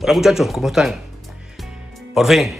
Hola muchachos, ¿cómo están? Por fin,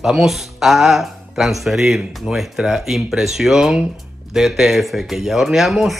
vamos a transferir nuestra impresión DTF que ya horneamos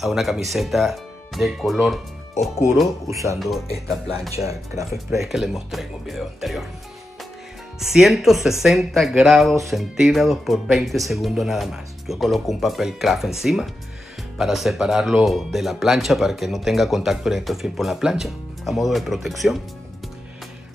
a una camiseta de color oscuro usando esta plancha Craft Express que les mostré en un video anterior. 160 grados centígrados por 20 segundos nada más. Yo coloco un papel craft encima para separarlo de la plancha para que no tenga contacto directo film por la plancha a modo de protección.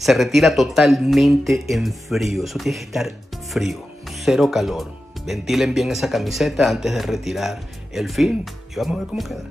Se retira totalmente en frío. Eso tiene que estar frío, cero calor. Ventilen bien esa camiseta antes de retirar el film y vamos a ver cómo queda.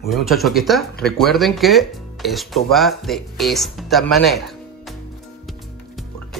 Muy bien muchachos, aquí está. Recuerden que esto va de esta manera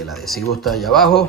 el adhesivo está allá abajo.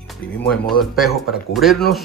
Imprimimos en modo espejo para cubrirnos.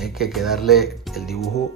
Hay que quedarle el dibujo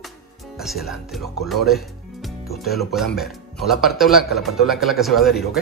hacia adelante, los colores que ustedes lo puedan ver. No la parte blanca, la parte blanca es la que se va a adherir, ¿ok?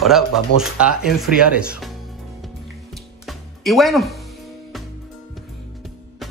Ahora vamos a enfriar eso. Y bueno,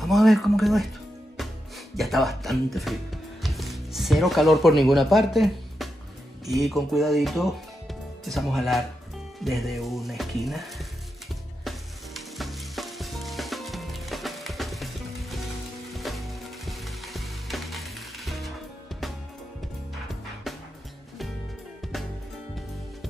vamos a ver cómo quedó esto. Ya está bastante frío. Cero calor por ninguna parte. Y con cuidadito empezamos a jalar desde una esquina.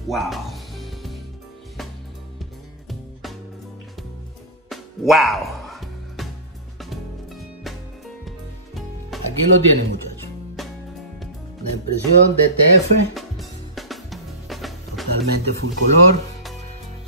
Wow. Wow. Aquí lo tienen muchachos. La impresión DTF. Totalmente full color.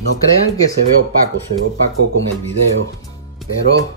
No crean que se ve opaco, se ve opaco con el video. Pero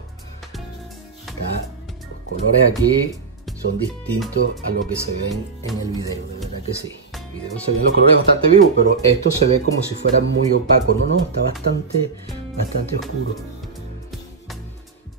los colores aquí son distintos a lo que se ven en el video, de verdad que sí video se ven los colores bastante vivos, pero esto se ve como si fuera muy opaco. No, no, está bastante, bastante oscuro.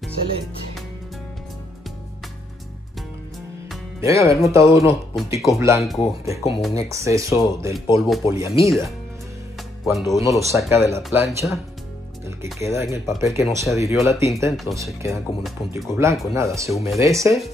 Excelente. Deben haber notado unos punticos blancos, que es como un exceso del polvo poliamida. Cuando uno lo saca de la plancha, el que queda en el papel que no se adhirió la tinta, entonces quedan como unos punticos blancos. Nada, se humedece,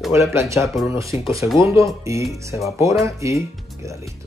se vuelve a planchar por unos 5 segundos y se evapora y listo.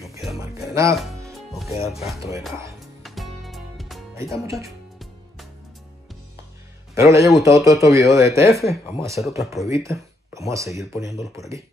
No queda marca de nada, no queda rastro de nada. Ahí está muchachos. Espero les haya gustado todo este video de ETF. Vamos a hacer otras pruebitas. Vamos a seguir poniéndolos por aquí.